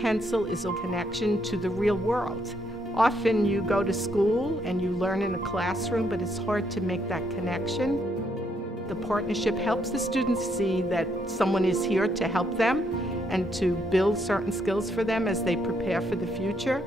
Pencil is a connection to the real world. Often you go to school and you learn in a classroom, but it's hard to make that connection. The partnership helps the students see that someone is here to help them and to build certain skills for them as they prepare for the future.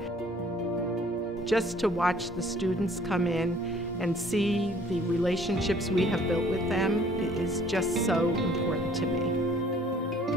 Just to watch the students come in and see the relationships we have built with them is just so important to me.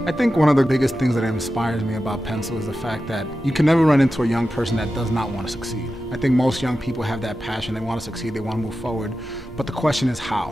I think one of the biggest things that inspires me about Pencil is the fact that you can never run into a young person that does not want to succeed. I think most young people have that passion, they want to succeed, they want to move forward, but the question is how.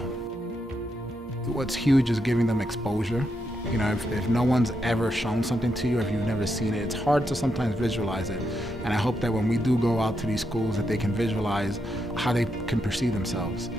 What's huge is giving them exposure. You know, if, if no one's ever shown something to you, if you've never seen it, it's hard to sometimes visualize it. And I hope that when we do go out to these schools that they can visualize how they can perceive themselves.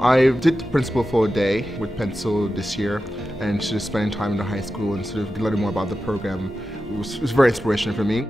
I did principal for a day with Pencil this year and just spending time in the high school and sort of learning more about the program it was, was very inspirational for me.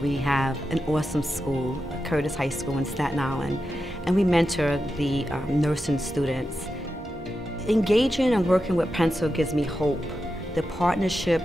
We have an awesome school, Curtis High School in Staten Island, and we mentor the um, nursing students. Engaging and working with Pencil gives me hope. The partnership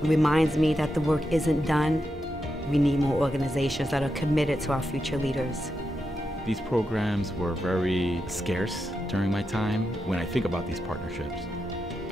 reminds me that the work isn't done. We need more organizations that are committed to our future leaders. These programs were very scarce during my time. When I think about these partnerships,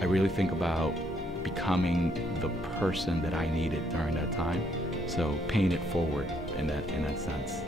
I really think about becoming the person that I needed during that time. So paying it forward in that, in that sense.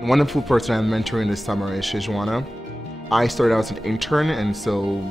Wonderful person I'm mentoring this summer is Shijwana. I started out as an intern and so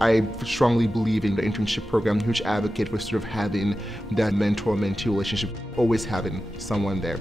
I strongly believe in the internship program, huge advocate for sort of having that mentor-mentee relationship, always having someone there.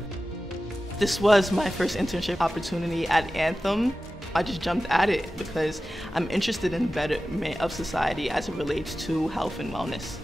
This was my first internship opportunity at Anthem. I just jumped at it because I'm interested in the betterment of society as it relates to health and wellness.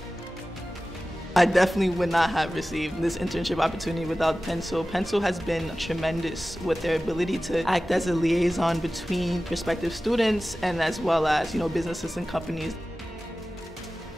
I definitely would not have received this internship opportunity without Pencil. Pencil has been tremendous with their ability to act as a liaison between prospective students and as well as, you know, businesses and companies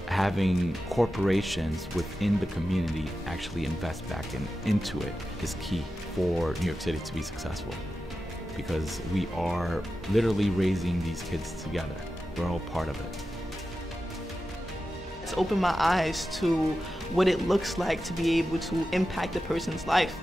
having corporations within the community actually invest back in, into it is key for New York City to be successful because we are literally raising these kids together. We're all part of it. It's opened my eyes to what it looks like to be able to impact a person's life.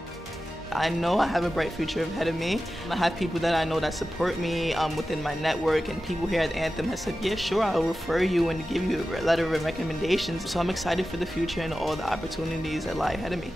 I know I have a bright future ahead of me. I have people that I know that support me um, within my network and people here at Anthem have said, yeah, sure, I'll refer you and give you a letter of recommendations. So I'm excited for the future and all the opportunities that lie ahead of me.